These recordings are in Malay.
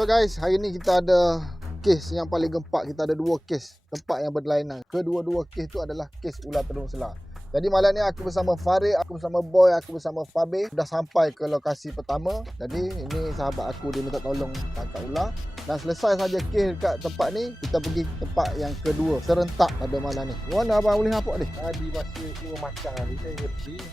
So guys, hari ni kita ada kes yang paling gempak. Kita ada dua kes tempat yang berlainan. Kedua-dua kes tu adalah kes ular tedung selah. Jadi malam ni aku bersama Farid, aku bersama Boy, aku bersama Fabe dah sampai ke lokasi pertama. Jadi ini sahabat aku dia minta tolong tangkap ular. Dan selesai saja kes dekat tempat ni, kita pergi tempat yang kedua serentak pada malam ni. Mana abang boleh nampak ni? Tadi masa keluar macam ni saya berhenti.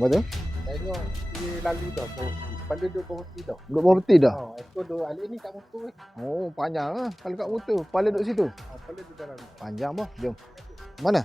Apa tu? Saya tengok dia lalu dah berhenti. Pada dia berhenti dah. Duduk bawah peti dah? Ha, ekor dia alik ni kat motor ni. Oh, panjang lah. Kalau kat motor, kepala duduk situ. Ha, kepala dia dalam ni. Panjang boh. Jom. Mana?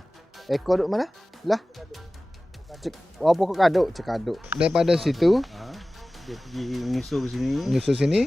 Ekor duduk mana? Lah. Cek, oh pokok kaduk, cekaduk. Daripada situ Ha, dia pergi menyusul ke sini. nyusul sini.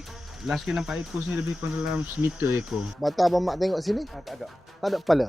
Last kali nampak ekor sini lebih kurang dalam semeter ekor. Mata abang mak tengok sini, Ha, tak ada. tak ada kepala.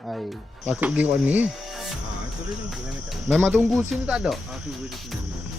Hai. Takut pergi kat ni. Ha, ekor dia tu jangan dekat. Memang tunggu sini tak ada. Ha, tu dia tunggu.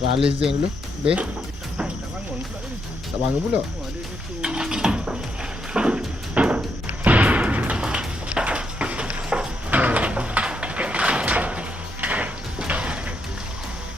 Ralis Zain dulu. Be, Tak bangun pula ni. tak bangun pula. Oh, ada satu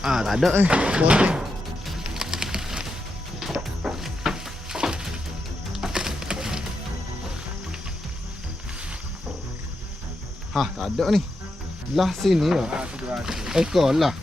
Ah, tak ada eh. Boleh. Hah, tak ada ni. Lah sini lah. ha, tu. Ekor lah.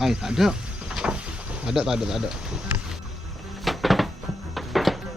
Hai, tak ada. Tak ada, tak ada, tak ada.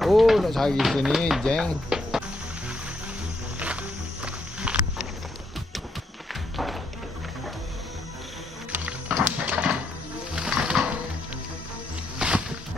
Oh, nak cari sini, jeng.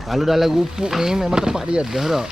Kalau dalam rupuk ni memang tempat dia dah tak?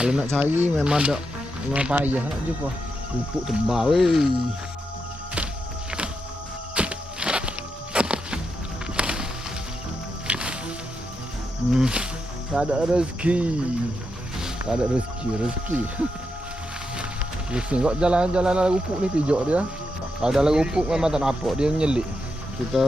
Kalau nak cari memang tak memang payah nak jumpa. Rupuk tebal weh. Hmm. Tak ada rezeki. Tak ada rezeki, rezeki. Pusing kok jalan-jalan dalam rupuk ni pijak dia. Kalau dalam rupuk memang tak nampak dia menyelit. Kita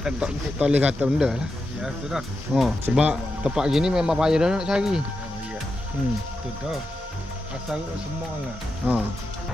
tak, tak boleh kata benda lah. Ya, tu dah. Oh, sebab tempat gini memang payah dah nak cari. Oh, ya. Hmm. Tu dah. Asal semua lah. Ha.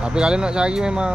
Tapi kalau nak cari memang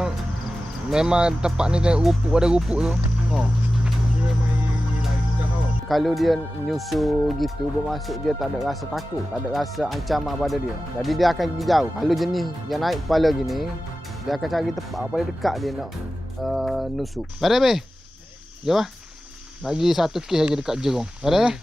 memang tempat ni tengok rupuk ada rupuk tu. Oh. Kalau dia nyusul gitu bermaksud dia tak ada rasa takut, tak ada rasa ancaman pada dia. Jadi dia akan pergi jauh. Kalau jenis yang naik kepala gini, dia akan cari tempat paling dekat dia nak uh, nusuk. Badan be. Jom lah. Lagi satu kes lagi dekat Jerung. Badan eh?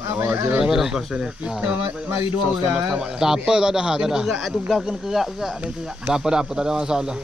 Oh, jalan- jalan kawasan ni. Kita ma- mari dua orang. Tak apa, tak ada hal, tak Kena ada. gerak tugas kena gerak gerak ada gerak. Tak apa, tak apa, tak ada masalah.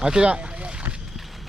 Okey tak?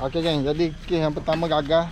Okey geng, jadi kes yang pertama gagal.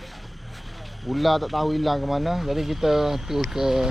Ular tak tahu hilang ke mana. Jadi kita terus ke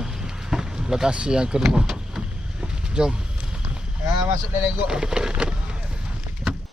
lokasi yang kedua. Jom. Ha masuk dalam gua.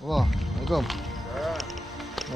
Wah, Assalamualaikum.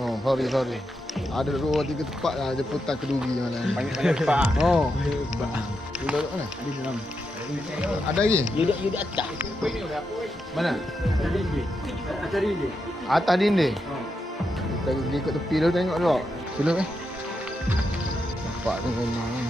Oh, sorry, sorry. Ada dua tiga tempat lah jemputan keduri malam ni. Banyak-banyak tempat. Oh. Ular kat mana? Di dalam. Ada lagi? Yudak yudak atas. Mana? Atas dinding. Kita pergi ikut tepi dulu tengok dulu. Sila eh. Nampak ni memang.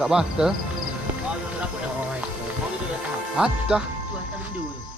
Tak bata. Atas.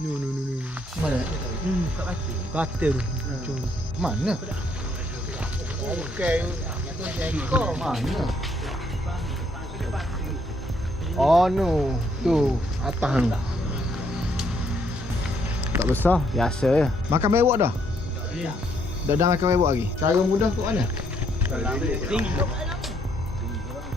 No no no no. Mana? Hmm kat batu. Tu. Macam Mana? okey. Ekor. Mana? Oh no. Tu atas tu. Tak besar, biasa je. Makan bewok dah? Ya. Dah dah makan bewok lagi. Cara mudah tu mana?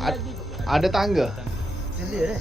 Ad, ada tangga? Selia.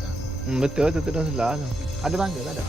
Hmm, betul tu tu dah sebelah tu. Ada tangga tak ada?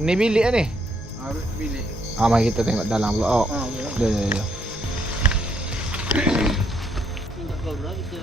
Ni bilik ni? Ah, bilik. Ah, mari kita tengok dalam pula. Oh. Ya, ya, ya.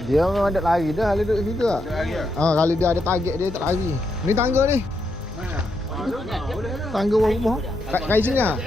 Dia memang ada lari dah kalau duduk situ tak? lari tak? Ah, kalau dia ada target dia tak lari. Ni tangga ni. Mana? Tangga bawah rumah. Kat kat sini ah.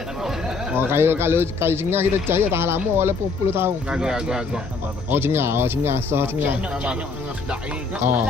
Oh, kayu kalau kayu cengar kita cari tahan lama walaupun puluh tahun. Agak agak agak. Oh, cengar, oh cengar, so cengar. Tengah sedap ini. Oh,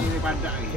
ni padat ni.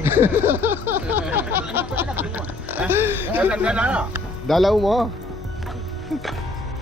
Dah dah. Dalam rumah.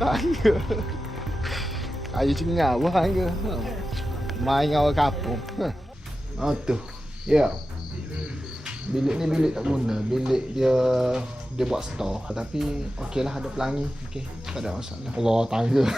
Tangga. Kayu cengar buah tangga. Main dengan orang kampung. Oh tu. Ya. Bilik ni bilik tak guna. Bilik dia dia buat store tapi okey lah ada pelangi. Okey, tak ada masalah. Allah tangga.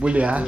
Boleh ah.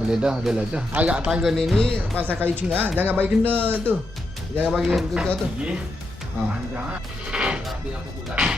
Boleh dah, dah lah dah. Agak tangga ni ni pasal kayu cengar, jangan bagi kena tu. Jangan bagi kena tu. Ha.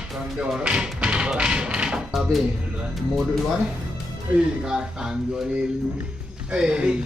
Kandor. Habis Mau duduk luar ni Eh katan gua ni Eh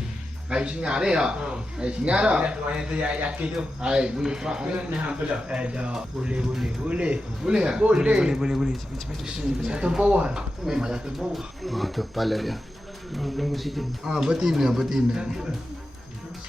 Kayu singa dia tak? Kayu singa tak? Yang tu yang yakin tu. Hai boleh ni Nah, belum. Eh, dah. Boleh, boleh, boleh. Boleh tak? Boleh, boleh, boleh. Cepat, cepat. Jatuh bawah Memang jatuh bawah Ah tu kepala dia Tunggu situ. Ah betina betina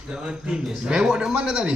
Dah on tin ni. Bewok dari mana tadi?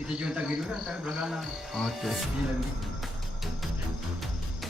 Kita jual tak gitu kan, tak belakang. Ah tu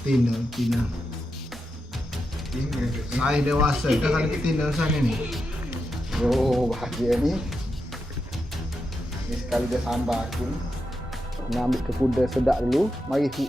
Tina tina Saya dewasa dah kalau betina sana ni? Oh bahagia ni. Ni sekali dia sambar aku. Ni Nak ambil ke kuda sedap dulu Mari. Tu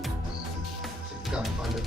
Sekam pada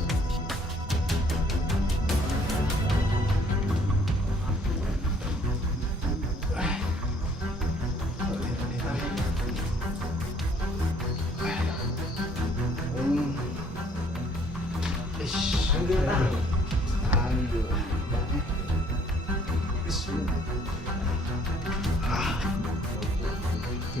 tu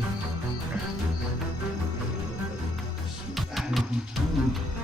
Alhamdulillah.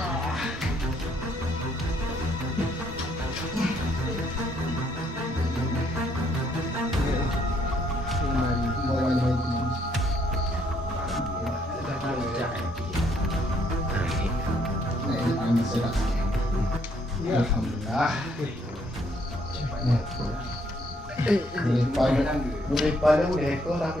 Boleh pada boleh pada boleh ekor tapi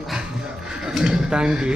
Tangga.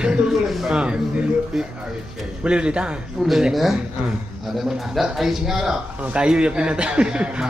Ha. Boleh, boleh tak? boleh ni. Ada mana? Ada air singa tak? Ha, kayu yang pindah tak? Ha,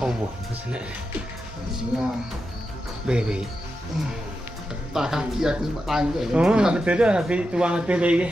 Oh, senang. air singa. Baik, baik. Tak kaki aku sebab tangga. je. Oh, betul dah. Tapi tuang atas baik ke?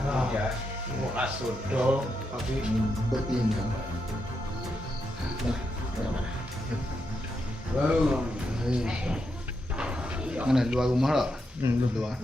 Alhamdulillah. Oh, asal dah. Tapi Betina. Mana luar rumah tak? Hmm, luar.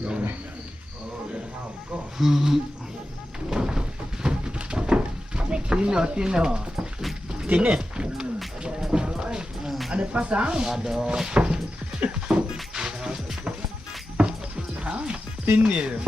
Luar ni. Tina, Tina. Tina? Ada pasang? Ada Tina.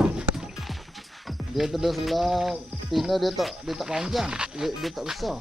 dia terus lah Tina dia tak dia tak panjang. Dia, dia tak besar.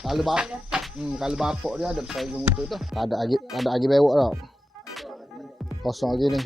Kalau bap hmm, kalau bapak dia ada besar gunung tu tu. Tak ada lagi tak ada lagi bewok tak. Kosong lagi ni.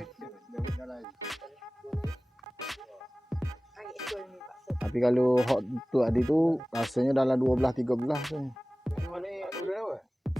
Tapi kalau hot tu tadi tu rasanya dalam 12 13 tu.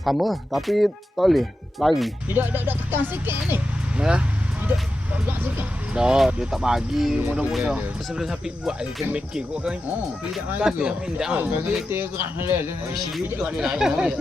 Sama tapi tak boleh lari. Tidak, tidak, tekan sikit ni. Nah. Dah dia tak bagi mudah-mudah. Sebelum sapi buat dia kena make kau kan. Oh. Tidak lagi. Tidak lagi. Kita keras halal. Tidak, ada lain.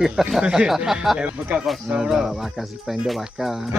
Bekas kosong Dah dah. makan spender makan.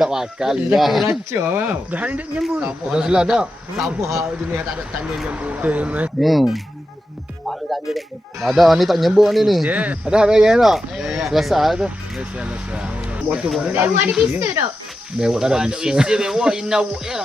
tak makan lah. Rancur tau. Dah ni dah nyambut. Terus lah tak? Sabar jenis tak ada tanya nyambut. Hmm. Ada ni tak nyebut ni ni. Ada bagian tak? Selesai tu. Lesah lesah. Memang ada bisa tak? Bewok tak ada Ada bisa. bisa bewak, inna wuk ya.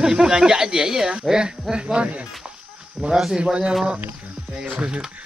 Dia beranjak dia ya. Eh, eh. Terima kasih banyak, Mak.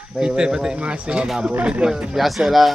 Kita patut terima kasih. Oh, dah boleh. Biasalah.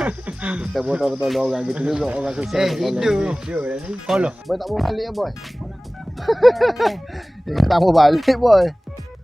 Kita tahu tolong orang gitu juga orang susah. Eh, hidup. Kalau. Boy tak mau balik ya, boy. Dia tak mau balik, boy.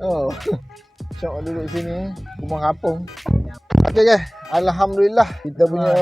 Oh. Syok duduk sini, rumah kampung. Okey guys, alhamdulillah kita punya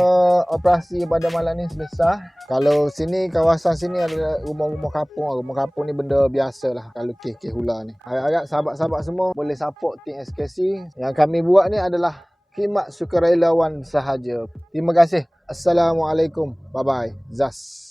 operasi pada malam ni selesai. Kalau sini kawasan sini ada rumah-rumah kampung. Rumah kampung ni benda biasa lah kalau kes-kes hula ni. Harap-harap sahabat-sahabat semua boleh support Team SKC. Yang kami buat ni adalah khidmat sukarelawan sahaja. Terima kasih. Assalamualaikum. Bye bye. Zas.